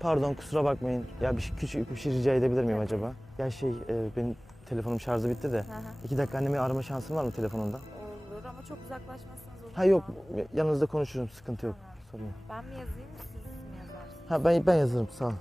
Pardon kusura bakmayın. Ya bir şey, küçük bir şey rica edebilir miyim acaba? Ya şey e, benim telefonum şarjı bitti de. Hı. İki dakika annemi arama şansım var mı telefonunda? Olur ama çok uzaklaşmazsanız olur. Ha yok mu? yanınızda konuşurum sıkıntı yok. Sorun yok. Ben mi yazayım siz mi yazarsınız? Ha ben ben yazarım sağ ol.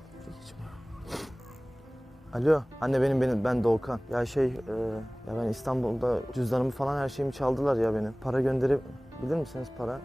Alo anne benim benim ben Doğukan. Ya şey e, ya ben İstanbul'da cüzdanımı falan her şeyimi çaldılar ya benim. Para gönderip bilir misiniz para?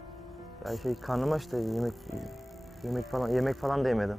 Ya şey karnım aç da yemek yemek falan yemek falan da yemedim.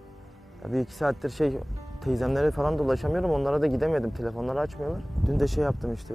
Bir iki saattir şey teyzemlere falan da ulaşamıyorum. Onlara da gidemedim. Telefonları açmıyorlar. Dün de şey yaptım işte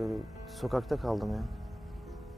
sokakta kaldım ya.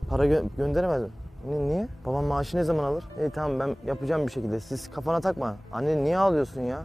Para gö- gönderemedim. Ni- Niye? Babam maaşı ne zaman alır? İyi tamam ben yapacağım bir şekilde. Siz kafana takma. Anne niye ağlıyorsun ya?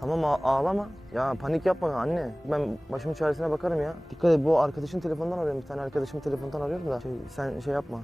Tamam ağ- ağlama. Ya panik yapma anne. Ben başımın çaresine bakarım ya. Dikkat et bu arkadaşın telefonundan arıyorum. Bir tane arkadaşımın telefonundan arıyorum da. Şey, sen şey yapma.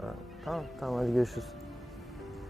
Ha, tamam tamam hadi görüşürüz.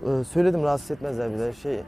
Ee, söyledim rahatsız etmezler bir de. Şey.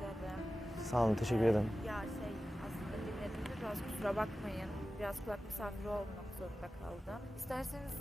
Sağ olun teşekkür ederim. Ya şey aslında dinlediğimde biraz kusura bakmayın. Biraz kulak misafiri olmak zorunda kaldım. İsterseniz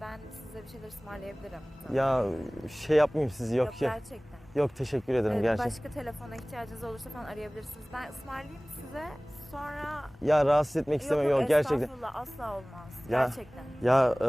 ben size bir şeyler ısmarlayabilirim. Ya şey yapmayayım sizi yok, Yok ya. gerçekten. Yok teşekkür ederim Evet, gerçekten. başka telefona ihtiyacınız olursa falan arayabilirsiniz. Ben ısmarlayayım size. Sonra Ya rahatsız etmek istemem yok, gerçekten. estağfurullah, asla olmaz. Ya, gerçekten. Ya e,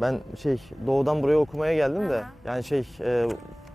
ben şey doğudan buraya okumaya geldim de Hı hı. yani şey e,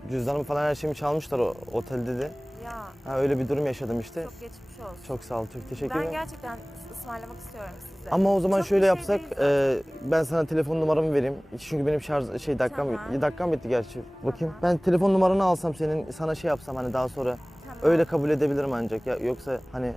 cüzdanımı falan her şeyimi çalmışlar o otelde de. Ya Ha öyle bir durum yaşadım işte. çok geçmiş olsun. Çok sağ ol, çok teşekkür ben ederim. gerçekten ısmarlamak istiyorum size. Ama o zaman Çok şöyle yapsak, e, ben sana telefon numaramı vereyim. Çünkü benim şarj şey dakikam Tamam. dakikam bitti gerçi. Bakayım. Tamam. Ben telefon numaranı alsam senin sana şey yapsam hani daha sonra Tamam. öyle kabul edebilirim ancak. Ya yoksa hani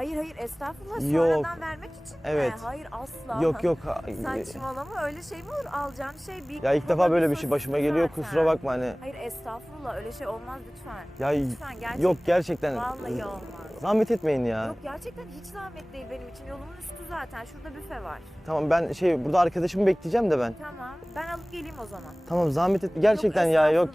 Hayır hayır estağfurullah Yok. sonradan vermek için mi? Evet. Hayır asla. yok yok. ha- Saçmalama öyle şey mi olur? Alacağım şey bir Ya ilk defa böyle bir şey başıma geliyor. zaten. Kusura bakma hani. Hayır estağfurullah öyle şey olmaz lütfen. Ya Lütfen gerçekten. yok gerçekten. Vallahi olmaz. Zahmet etmeyin ya. Yok gerçekten hiç zahmet değil benim için. Yolumun üstü zaten. Şurada büfe var. Tamam ben şey burada arkadaşımı bekleyeceğim de ben. Tamam. Ben alıp geleyim o zaman. Tamam zahmet et. Gerçekten ya yok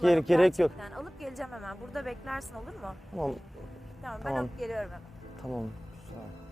gerek gerek yok. Alıp geleceğim hemen. Burada beklersin olur mu? Tamam Tamam, ben Tamam. alıp geliyorum hemen. tamam. Sağ ol.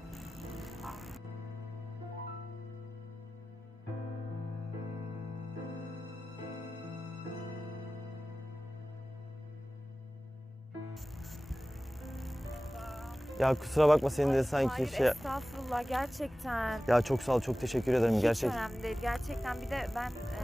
Ya kusura bakma senin de sanki hayır, şey... estağfurullah gerçekten. Ya çok sağ ol, çok teşekkür ederim Hiç gerçekten. önemli değil. Gerçekten bir de ben e,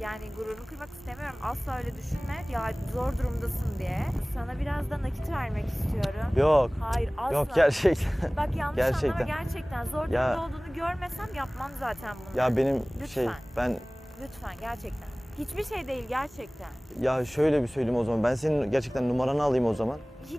yani gururunu kırmak istemiyorum. Asla öyle düşünme. Ya zor durumdasın diye. Sana biraz da nakit vermek istiyorum. Yok, Hayır asla. yok gerçekten. Bak yanlış Gerçekten. anlama gerçekten. Zor durumda Ya- olduğunu görmesem yapmam zaten bunu. Ya benim şey, Lütfen. ben Lütfen gerçekten. Hiçbir şey değil gerçekten. ya şöyle bir söyleyeyim o zaman. Ben senin gerçekten numaranı alayım o zaman. Hiç